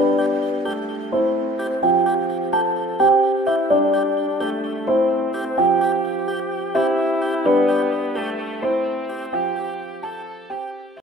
Bye.